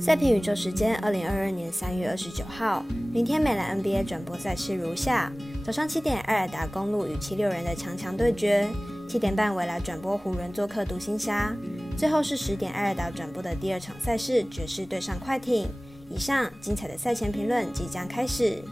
赛评宇宙时间，二零二二年三月二十九号，明天美兰 NBA 转播赛事如下：早上七点，艾尔达公路与七六人的强强对决；七点半，未来转播湖人做客独行侠；最后是十点，艾尔达转播的第二场赛事，爵士对上快艇。以上精彩的赛前评论即将开始。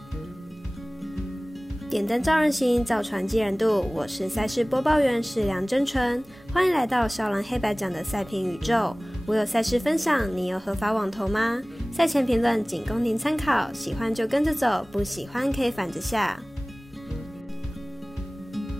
点灯照人行，造船济人度。我是赛事播报员是梁真纯，欢迎来到少狼黑白奖的赛评宇宙。我有赛事分享，你有合法网投吗？赛前评论仅供您参考，喜欢就跟着走，不喜欢可以反着下。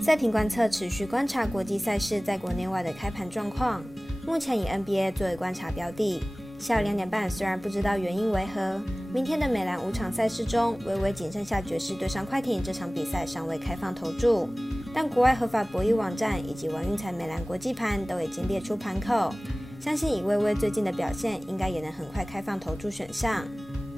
赛评观测持续观察国际赛事在国内外的开盘状况，目前以 NBA 作为观察标的。下午两点半，虽然不知道原因为何，明天的美兰五场赛事中，微微仅剩下爵士对上快艇这场比赛尚未开放投注，但国外合法博弈网站以及王运财美兰国际盘都已经列出盘口，相信以微微最近的表现，应该也能很快开放投注选项。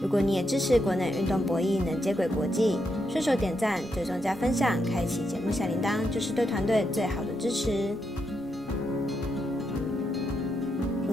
如果你也支持国内运动博弈能接轨国际，顺手点赞、追踪加分享、开启节目小铃铛，就是对团队最好的支持。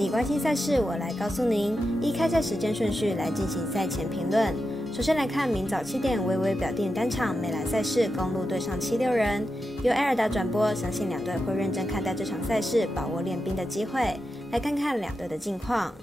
你关心赛事，我来告诉您。依开赛时间顺序来进行赛前评论。首先来看明早七点，微微表定单场美兰赛事，公路对上七六人，由艾尔达转播，相信两队会认真看待这场赛事，把握练兵的机会。来看看两队的近况。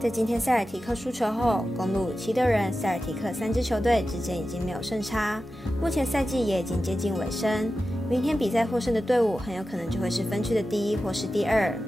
在今天塞尔提克输球后，公路、七六人、塞尔提克三支球队之间已经没有胜差，目前赛季也已经接近尾声。明天比赛获胜的队伍很有可能就会是分区的第一或是第二。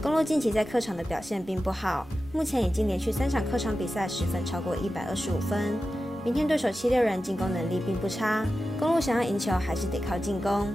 公路近期在客场的表现并不好，目前已经连续三场客场比赛失分超过一百二十五分。明天对手七六人进攻能力并不差，公路想要赢球还是得靠进攻。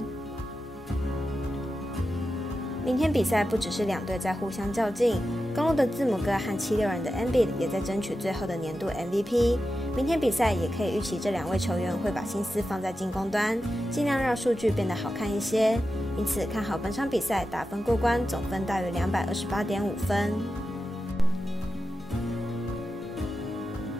明天比赛不只是两队在互相较劲，公路的字母哥和七六人的 a m b i d 也在争取最后的年度 MVP。明天比赛也可以预期这两位球员会把心思放在进攻端，尽量让数据变得好看一些。因此看好本场比赛打分过关，总分大约两百二十八点五分。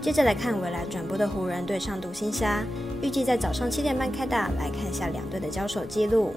接着来看未来转播的湖人对上独行侠，预计在早上七点半开打。来看一下两队的交手记录。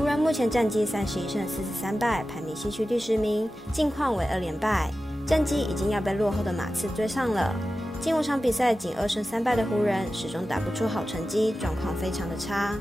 湖人目前战绩三十一胜四十三败，排名西区第十名，近况为二连败，战绩已经要被落后的马刺追上了。近五场比赛仅二胜三败的湖人，始终打不出好成绩，状况非常的差。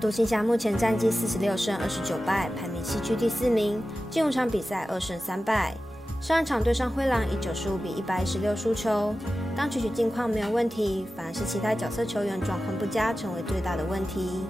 独行侠目前战绩四十六胜二十九败，排名西区第四名，近五场比赛二胜三败。上一场对上灰狼以九十五比一百一十六输球，当曲曲近况没有问题，反而是其他角色球员状况不佳成为最大的问题。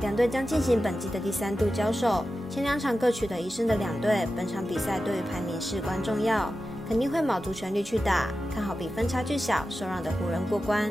两队将进行本季的第三度交手，前两场各取得一胜的两队，本场比赛对于排名事关重要，肯定会卯足全力去打，看好比分差距小、受让的湖人过关。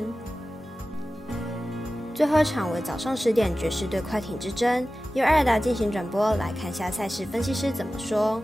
最后一场为早上十点爵士对快艇之争，由艾尔达进行转播，来看一下赛事分析师怎么说。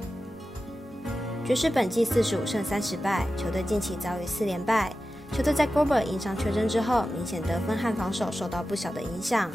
爵士本季四十五胜三十败，球队近期遭遇四连败。球队在 g o b e r 因伤缺阵之后，明显得分和防守受到不小的影响。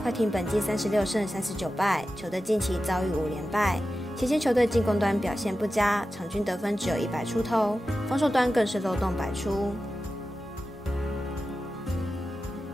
快艇本季三十六胜三十九败，球队近期遭遇五连败。期间球队进攻端表现不佳，场均得分只有一百出头，防守端更是漏洞百出。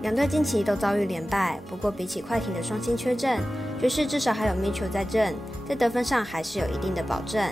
两队近期都遭遇连败，不过比起快艇的双星缺阵，爵士至少还有 Mitchell 在阵，在得分上还是有一定的保证。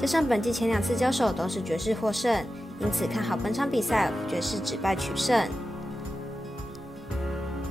加上本季前两次交手都是爵士获胜，因此看好本场比赛爵士只败取胜。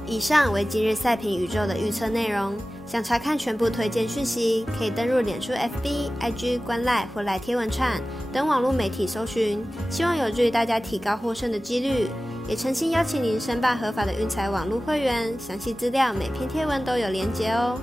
以上为今日赛评宇宙的预测内容。想查看全部推荐讯息，可以登入脸书、FB、IG、观赖或来贴文串等网络媒体搜寻，希望有助于大家提高获胜的几率。也诚心邀请您申办合法的运财网络会员，详细资料每篇贴文都有连结哦。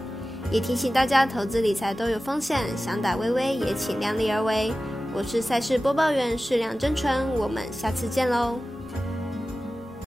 也提醒大家，投资理财都有风险，想打微微也请量力而为。我是赛事播报员，适量真纯，我们下次见喽。